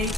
There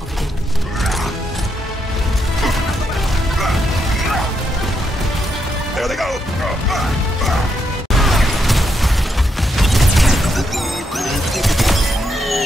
they go!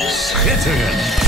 Schitterend!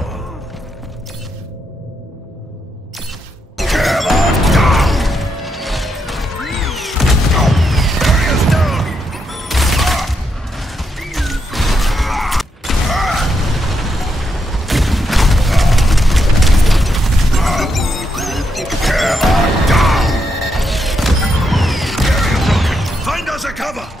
Cover!